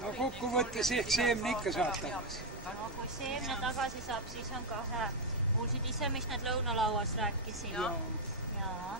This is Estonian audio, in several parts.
no kokkuvõttes ehk seemne ikka saab tagasi. no kui seemne tagasi saab, siis on ka hea. kuulsid ise, mis nad lõunalauas rääkisid? jaa.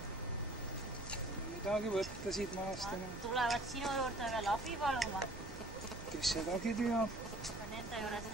midagi võtta siit maast enam. tulevad sinu juurde veel abi paluma. kes sedagi teab. ka nende juures.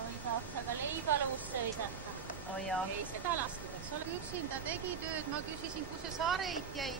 oi, tahaks aga leiba luusse visata. oh ei seda lastud, eks ole. üksinda tegi tööd, ma küsisin, kus see Sareit jäi.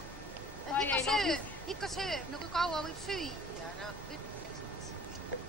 Ikka sööb, ikka sööb, no kui kaua võib süüa, no ütle siis.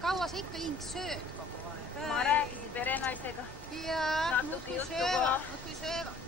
kaua sa ikka hing sööd kogu aeg? ma rääkisin perenaisega. jaa, muudkui söövad, muudkui söövad.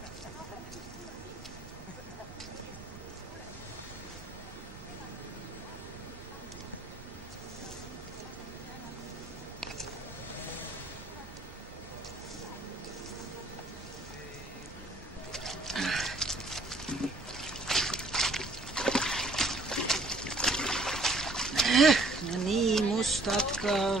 Nii mustad ka.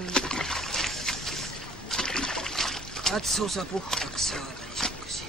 katsu sa puhtaks saada niisugusi.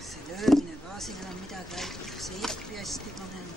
see löömine siin enam midagi aitab, see jõppi hästi panema.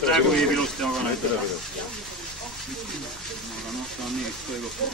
Praegu viib ilusti magana ütle. aga noh, ta on nii, et toimub kohe.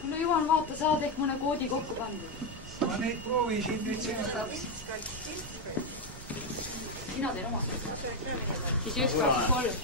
Kuule Juhan, vaata, saad ehk mõne koodi kokku pandud. ma neid proovisin nüüd siin. sina teed oma. siis üks, kaks, kolm.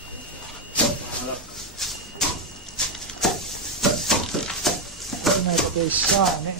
kolmeteist saani.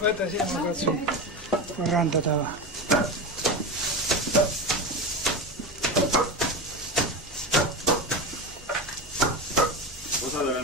Võta siin, ma katsun parandada.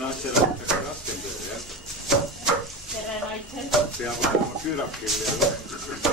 naistele on ikka raskem töö, jah. tere, naised. peab olema küürakil ja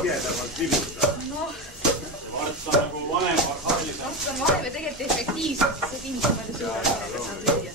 tihedamalt vilutada. vaata nagu vanem arhailiselt. on vanem ja tegelikult efektiivselt, see kindlasti palju suurem saab lüüa.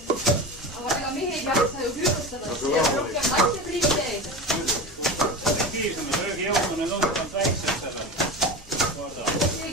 aga ega mehed ei jaksa ju küpsetada, siis rohkem naiste privileeg. Efektiivsema söögijõud on need olnud väiksed sellel.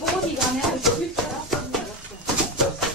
koodiga on jälle üks raskem.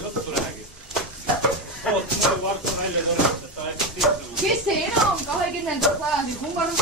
juttu räägib. oot, muidu Marko välja tõrjus, et ta efektiivsem on. kes see enam kahekümnendast sajandit Ungaris